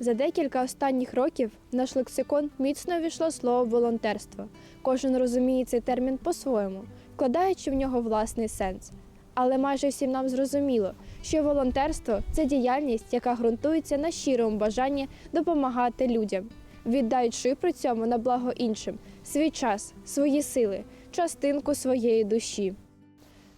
За декілька останніх років в наш лексикон міцно війшло слово волонтерство. Кожен розуміє цей термін по-своєму, вкладаючи в нього власний сенс. Але майже всім нам зрозуміло, що волонтерство це діяльність, яка ґрунтується на щирому бажанні допомагати людям, віддаючи при цьому на благо іншим свій час, свої сили, частинку своєї душі.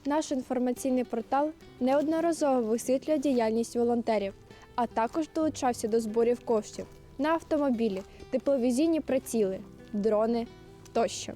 Наш інформаційний портал неодноразово висвітлює діяльність волонтерів, а також долучався до зборів коштів на автомобілі, тепловізійні приціли, дрони тощо.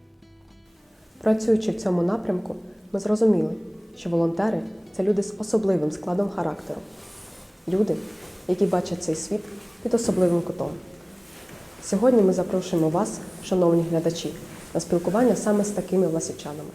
Працюючи в цьому напрямку, ми зрозуміли, що волонтери це люди з особливим складом характеру, люди, які бачать цей світ під особливим кутом. Сьогодні ми запрошуємо вас, шановні глядачі, на спілкування саме з такими власівчанами.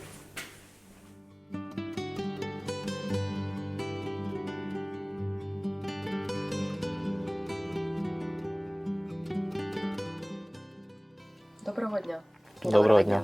Дня! Доброго дня.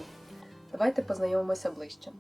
Давайте познайомимося ближче.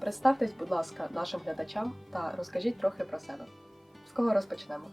Представтесь, будь ласка, нашим глядачам та розкажіть трохи про себе. З кого розпочнемо?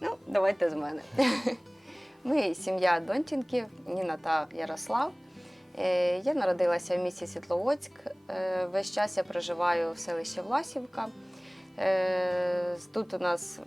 Ну, давайте з мене. Ми сім'я Донченків, Ніна та Ярослав. Е, Я народилася в місті Світловодськ. Е, Весь час я проживаю в селищі Власівка. Е, Тут у нас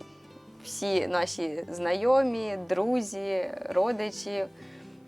всі наші знайомі, друзі, родичі.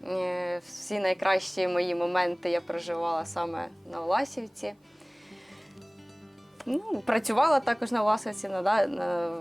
Е, Всі найкращі мої моменти я проживала саме на Власівці. Ну, працювала також на Власівці. На, на,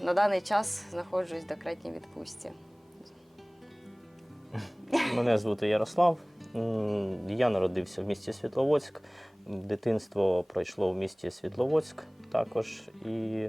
на даний час знаходжусь в декретній відпустці. Мене звати Ярослав. Я народився в місті Світловодськ. Дитинство пройшло в місті Світловодськ також. І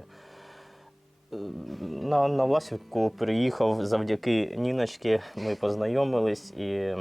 на, на Власівку приїхав завдяки Ніночці. Ми познайомились і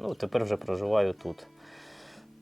ну, тепер вже проживаю тут.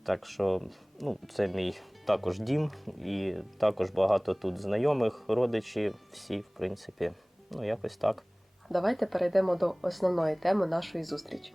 Так що ну, це мій також дім, і також багато тут знайомих, родичів, всі, в принципі. Ну, якось так. Давайте перейдемо до основної теми нашої зустрічі.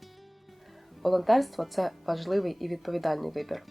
Волонтерство це важливий і відповідальний вибір.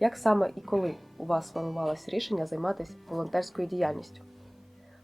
Як саме і коли у вас сформувалось рішення займатися волонтерською діяльністю?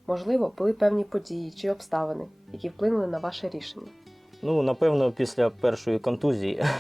Можливо, були певні події чи обставини, які вплинули на ваше рішення. Ну, напевно, після першої контузії.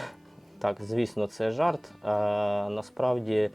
Так, звісно, це жарт. А насправді,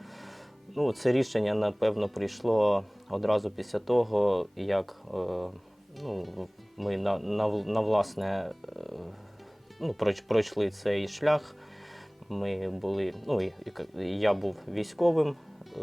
ну, це рішення, напевно, прийшло одразу після того, як е, ну, ми на, на, на власне е, ну, пройшли цей шлях. Ми були, ну, я був військовим, е,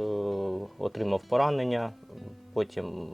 отримав поранення, потім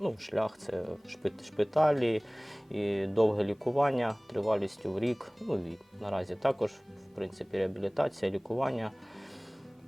ну, шлях це шпит- шпиталі, і довге лікування тривалістю в рік. Ну і наразі також, в принципі, реабілітація, лікування.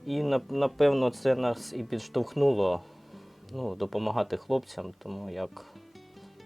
І напевно це нас і підштовхнуло ну, допомагати хлопцям, тому як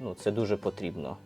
ну, це дуже потрібно.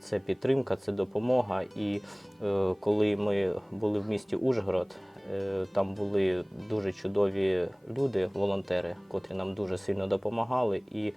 Це підтримка, це допомога. І е, коли ми були в місті Ужгород, е, там були дуже чудові люди, волонтери, котрі нам дуже сильно допомагали. І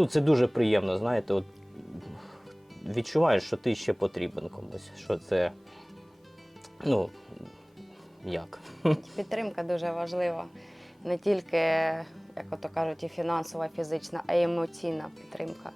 ну, це дуже приємно, знаєте, от відчуваєш, що ти ще потрібен комусь, що це, ну, як. Підтримка дуже важлива. Не тільки, як ото кажуть, і фінансова, і фізична, а й емоційна підтримка.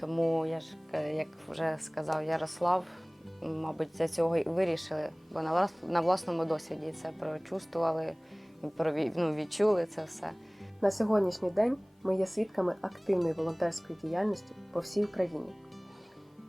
Тому я ж, е, як вже сказав Ярослав, мабуть, за цього і вирішили, бо на, влас- на власному досвіді це прочувствували, ну, відчули це все. На сьогоднішній день ми є свідками активної волонтерської діяльності по всій Україні.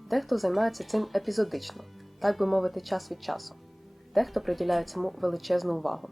Дехто займається цим епізодично, так би мовити, час від часу. Дехто приділяє цьому величезну увагу.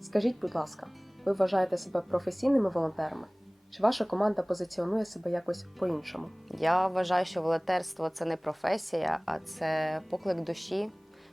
Скажіть, будь ласка, ви вважаєте себе професійними волонтерами? Чи ваша команда позиціонує себе якось по-іншому? Я вважаю, що волонтерство це не професія, а це поклик душі,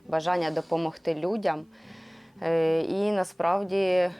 бажання допомогти людям. Е, І насправді,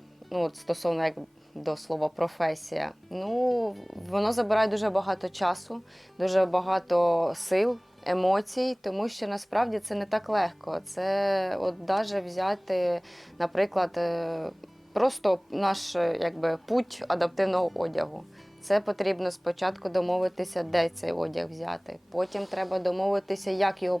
ну, стосовно як до слова професія, ну, воно забирає дуже багато часу, дуже багато сил, емоцій, тому що насправді це не так легко. Це от даже взяти, наприклад, е, просто наш е, якби, путь адаптивного одягу. Це потрібно спочатку домовитися, де цей одяг взяти. Потім треба домовитися, як його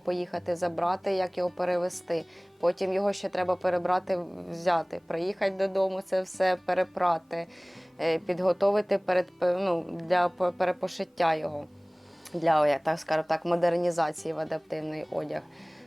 поїхати забрати, як його перевезти. Потім його ще треба перебрати, взяти, приїхати додому, це все перепрати, е, підготовити перед, ну, для перепошиття його. для так скажемо так, модернізації в адаптивний одяг.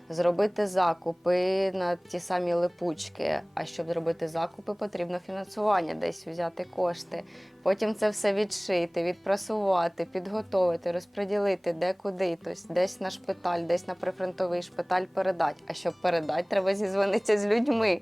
Зробити закупи на ті самі липучки. А щоб зробити закупи, потрібно фінансування, десь взяти кошти. Потім це все відшити, відпрасувати, підготовити, розподілити де куди. Тобто десь на шпиталь, десь на прифронтовий шпиталь передати. А щоб передати, треба зізвонитися з людьми,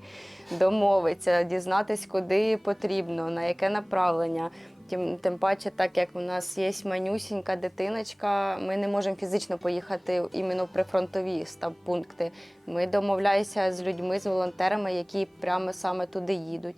домовитися, дізнатись, куди потрібно, на яке направлення. Тим, тим паче, так як у нас є манюсінька дитиночка, ми не можемо фізично поїхати іменно в прифронтові стаб-пункти. Ми домовляємося з людьми, з волонтерами, які прямо саме туди їдуть.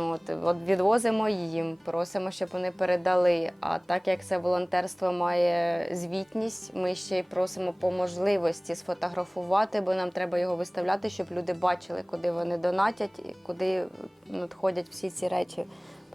От, от відвозимо їм, просимо, щоб вони передали. А так як це волонтерство має звітність, ми ще й просимо по можливості сфотографувати, бо нам треба його виставляти, щоб люди бачили, куди вони донатять і куди надходять всі ці речі.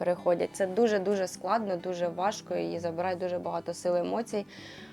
Переходять. Це дуже-дуже складно, дуже важко і забирає дуже багато сил емоцій.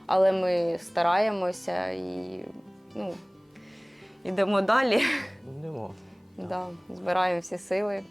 Але ми стараємося і ну, йдемо далі. Йдемо. Да, збираємо всі сили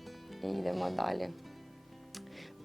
і йдемо далі.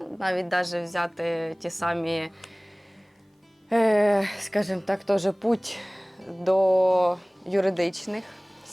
Ну, Навіть навіть взяти ті самі, е, скажімо так, теж путь до юридичних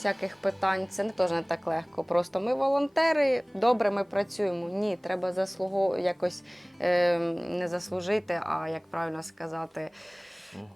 всяких питань. Це не теж не так легко. Просто ми волонтери, добре, ми працюємо. Ні, треба заслугу якось е, не заслужити, а як правильно сказати.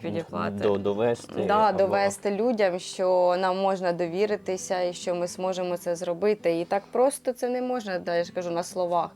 Підіплати. До, довести. Да, або- довести людям, що нам можна довіритися і що ми зможемо це зробити. І так просто це не можна, да, я ж кажу, на словах.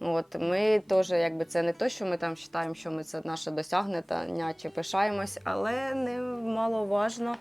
От ми теж, якби це не то, що ми там вважаємо, що ми це наше досягнення чи пишаємось, але немаловажно.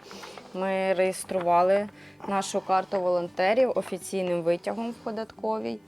Ми реєстрували нашу карту волонтерів офіційним витягом в податковій.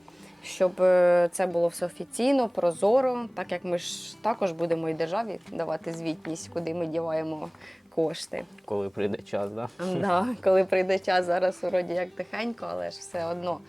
Щоб е, це було все офіційно, прозоро, так як ми ж також будемо і державі давати звітність, куди ми діваємо кошти. Коли прийде час, да? Да, коли прийде час, зараз вроді як тихенько, але ж все одно.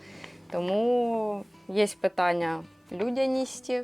Тому є питання людяності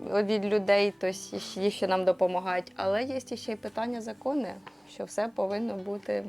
від людей, тобто ті, що нам допомагають, але є ще й питання законне, що все повинно бути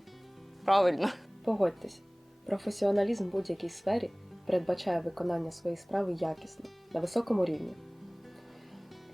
правильно. Погодьтесь, професіоналізм в будь-якій сфері передбачає виконання своєї справи якісно, на високому рівні.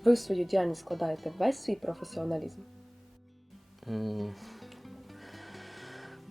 Ви в свою діяльність складаєте весь свій професіоналізм.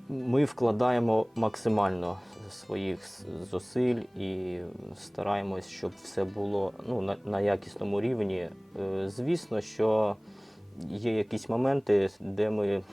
Ми вкладаємо максимально своїх зусиль і стараємось, щоб все було ну, на, на якісному рівні. Е, Звісно, що є якісь моменти, де ми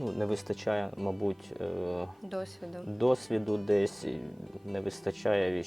ну, не вистачає, мабуть, е, Досвіду. досвіду десь, не вистачає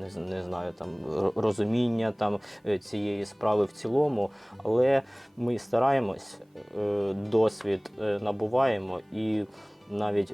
не, не знаю, там розуміння там е, цієї справи в цілому, але ми стараємось, досвід набуваємо і. Навіть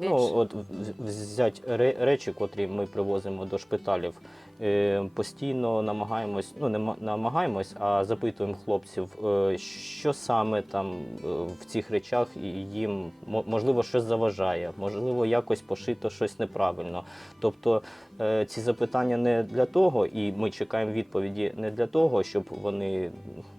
ну, от в- взяти речі, котрі ми привозимо до шпиталів, е, постійно намагаємось, ну не ма- намагаємось, а запитуємо хлопців, е, що саме там е, в цих речах їм мо- можливо щось заважає, можливо, якось пошито щось неправильно. Тобто ці запитання не для того, і ми чекаємо відповіді не для того, щоб вони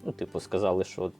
ну, типу, сказали, що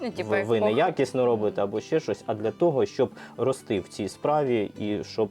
ну, типу, ви, як ви пох- неякісно робите або ще щось, а для того, щоб рости в цій справі і щоб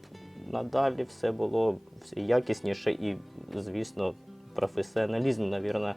надалі все було все якісніше і, звісно, професіоналізм, навірно,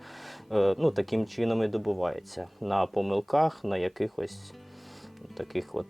е, ну, таким чином і добувається. На помилках, на якихось таких от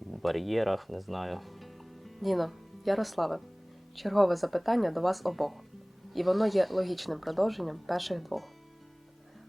бар'єрах, не знаю. Ніно, Ярославе, чергове запитання до вас обох, і воно є логічним продовженням перших двох.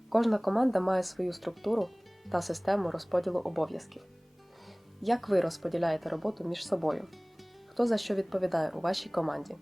Кожна команда має свою структуру та систему розподілу обов'язків. Як ви розподіляєте роботу між собою? Хто за що відповідає у вашій команді?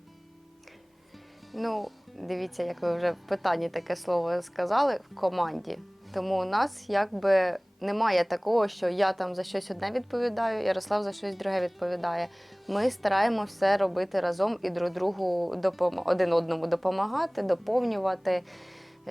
Ну, дивіться, як ви вже в питанні таке слово сказали в команді. Тому у нас якби немає такого, що я там за щось одне відповідаю, Ярослав за щось друге відповідає. Ми стараємося все робити разом і друг другу допом... один одному допомагати, доповнювати.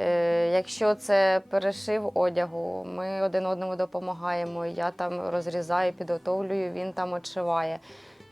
Е, якщо це перешив одягу, ми один одному допомагаємо. Я там розрізаю, підготовлюю, він там відшиває.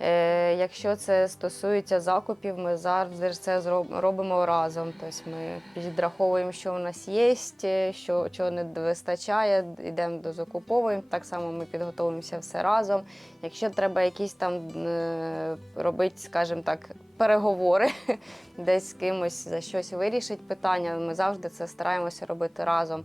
Е, якщо це стосується закупів, ми завжди це робимо разом. Тобто ми підраховуємо, що у нас є, е, що чого не вистачає, йдемо дозакуповуємо. Так само ми підготовуємося все разом. Якщо треба якісь там е, робити, скажімо так, переговори, десь з кимось за щось вирішить питання, ми завжди це стараємося робити разом.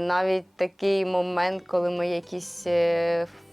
Навіть такий момент, коли ми якісь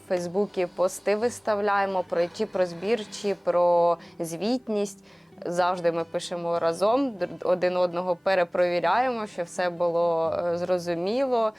Фейсбуці пости виставляємо про чи про збір, чи про звітність. Завжди ми пишемо разом, один одного перепровіряємо, щоб все було е, зрозуміло.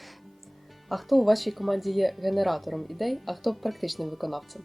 А хто у вашій команді є генератором ідей, а хто практичним виконавцем?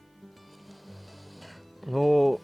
Ну,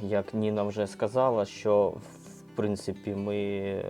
як Ніна вже сказала, що в принципі ми е,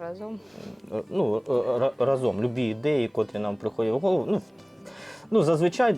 Разом. е, ну, е, разом любі ідеї, котрі нам приходять в голову. Ну, ну, зазвичай,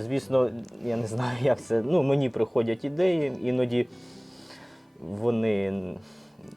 звісно, я не знаю, як це. Ну, мені приходять ідеї, іноді вони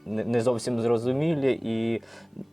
не зовсім зрозумілі, і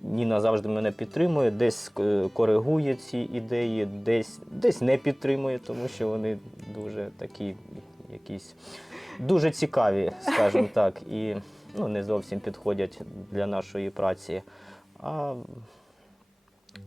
Ніна завжди мене підтримує, десь е, коригує ці ідеї, десь, десь не підтримує, тому що вони дуже такі якісь дуже цікаві, скажімо так, і ну, не зовсім підходять для нашої праці. А,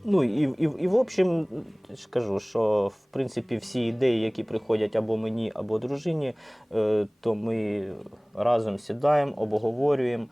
ну і, і, і в общем, ж кажу, що в принципі всі ідеї, які приходять або мені, або дружині, е, то ми разом сідаємо, обговорюємо,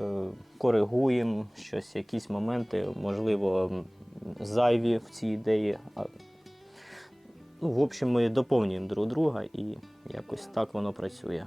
е, коригуємо щось, якісь моменти, можливо, зайві в цій ідеї. А, ну, в общем, ми доповнюємо друг друга і якось так воно працює.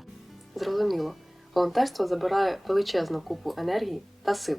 Зрозуміло, волонтерство забирає величезну купу енергії та сил.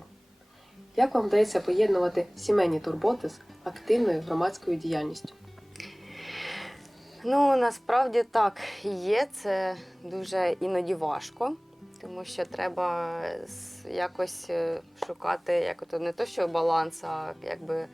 Як вам вдається поєднувати сімейні турботи з активною громадською діяльністю? Ну, насправді так є. Це дуже іноді важко, тому що треба якось е, шукати як ото не то, що баланс, а якби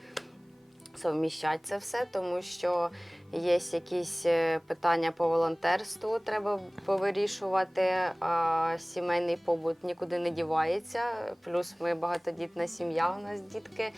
совміщати це все, тому що є якісь е, питання по волонтерству, треба повирішувати, а сімейний побут нікуди не дівається. Плюс ми багатодітна сім'я, у нас дітки.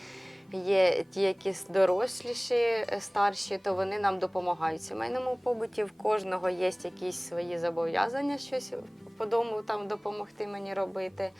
Є ті, які доросліші, е, старші, то вони нам допомагають сімейному побуті. В кожного є якісь свої зобов'язання, щось по дому там допомогти мені робити.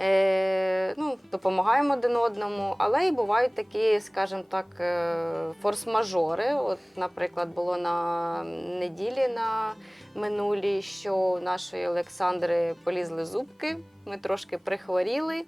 Е, ну, допомагаємо один одному, але й бувають такі, скажімо так, е, форс-мажори. От, наприклад, було на неділі на минулій, що у нашої Олександри полізли зубки, ми трошки прихворіли.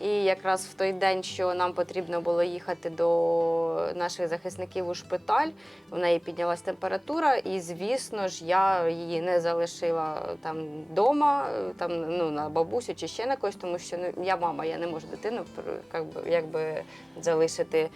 І якраз в той день, що нам потрібно було їхати до наших захисників у шпиталь, в неї піднялась температура, і звісно ж, я її не залишила там вдома, там ну на бабусю чи ще на когось, тому що ну, я мама, я не можу дитину пр- як би, якби залишити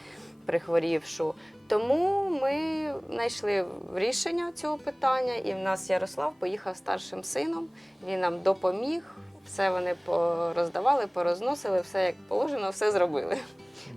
прихворівшу. Тому ми знайшли рішення цього питання, і в нас Ярослав поїхав старшим сином. Він нам допоміг. Все вони пороздавали, порозносили, все як положено, все зробили.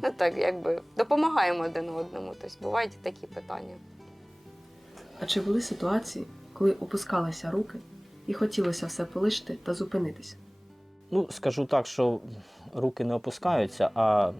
Ну так, якби допомагаємо один одному. Тобто бувають і такі питання. А чи були ситуації, коли опускалися руки і хотілося все полишити та зупинитися? Ну, скажу так, що руки не опускаються, а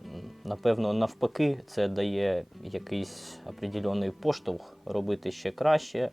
напевно навпаки, це дає якийсь определений поштовх робити ще краще,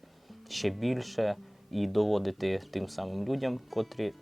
ще більше і доводити тим самим людям, котрі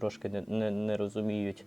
трошки не, не, не розуміють,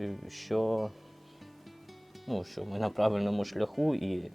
е, що, ну, що ми на правильному шляху, і,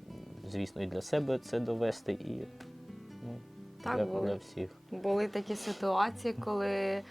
звісно, і для себе це довести, і ну, Так, для, були. для всіх. Були такі ситуації, коли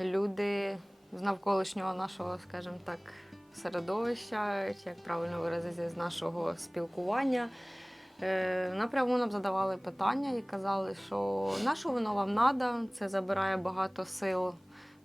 люди з навколишнього нашого, скажімо так, середовища, чи як правильно виразитися, з нашого спілкування. е, Напряму нам задавали питання і казали, що на що воно вам треба, це забирає багато сил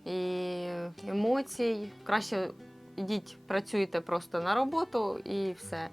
і емоцій. Краще йдіть, працюйте просто на роботу і все.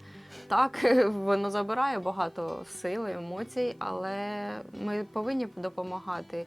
Так, воно забирає багато сил, емоцій, але ми повинні допомагати.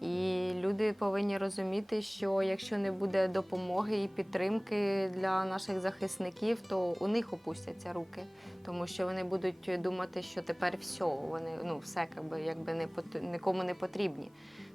І люди повинні розуміти, що якщо не буде допомоги і підтримки для наших захисників, то у них опустяться руки, тому що вони будуть думати, що тепер все, вони ну все якби, якби не нікому не потрібні.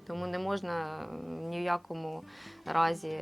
Тому не можна ні в якому разі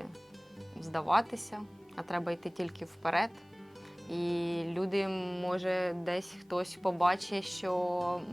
здаватися, а треба йти тільки вперед. І люди, може, десь хтось побачить, що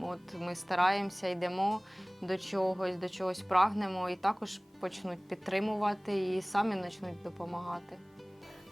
от ми стараємося, йдемо до чогось, до чогось прагнемо, і також почнуть підтримувати і самі почнуть допомагати.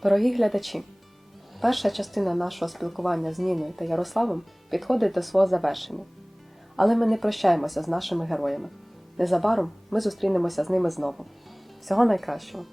Дорогі глядачі, перша частина нашого спілкування з Ніною та Ярославом підходить до свого завершення. Але ми не прощаємося з нашими героями. Незабаром ми зустрінемося з ними знову. Всього найкращого!